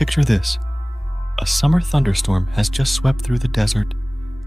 Picture this a summer thunderstorm has just swept through the desert,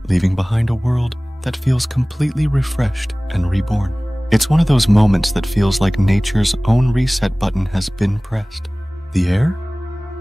leaving behind a world that feels completely refreshed and reborn. It's one of those moments that feels like nature's own reset button has been pressed. The air?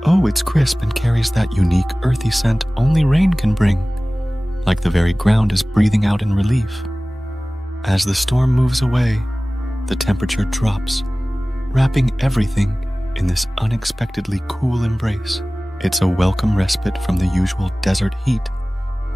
Oh, it's crisp and carries that unique earthy scent only rain can bring, like the very ground is breathing out in relief. As the storm moves away, the temperature drops, wrapping everything in this unexpectedly cool embrace. It's a welcome respite from the usual desert heat,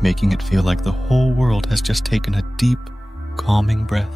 making it feel like the whole world has just taken a deep, calming breath.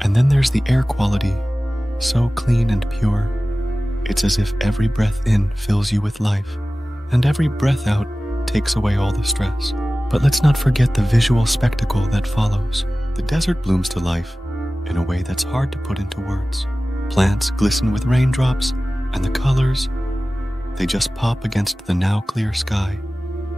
And then there's the air quality, so clean and pure. It's as if every breath in fills you with life, and every breath out takes away all the stress. But let's not forget the visual spectacle that follows. The desert blooms to life in a way that's hard to put into words. Plants glisten with raindrops, and the colors, they just pop against the now clear sky,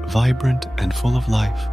vibrant and full of life.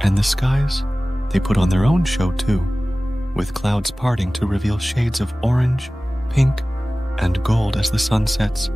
And the skies, they put on their own show too, with clouds parting to reveal shades of orange, pink, and gold as the sun sets,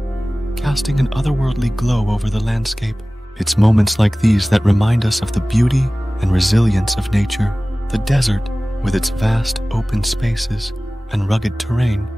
casting an otherworldly glow over the landscape. It's moments like these that remind us of the beauty and resilience of nature. The desert, with its vast open spaces and rugged terrain,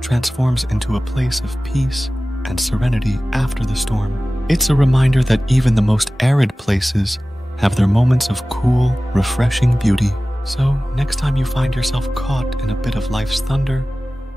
transforms into a place of peace and serenity after the storm. It's a reminder that even the most arid places have their moments of cool, refreshing beauty. So, next time you find yourself caught in a bit of life's thunder,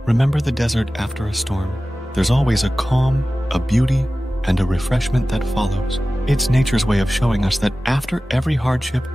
remember the desert after a storm. There's always a calm, a beauty, and a refreshment that follows. It's nature's way of showing us that after every hardship,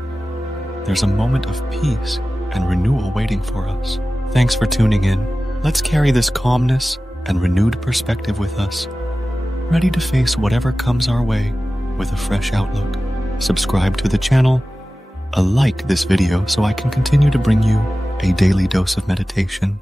there's a moment of peace and renewal waiting for us. Thanks for tuning in. Let's carry this calmness and renewed perspective with us, ready to face whatever comes our way with a fresh outlook. Subscribe to the channel, a like this video so I can continue to bring you a daily dose of meditation.